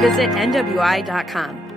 visit NWI.com.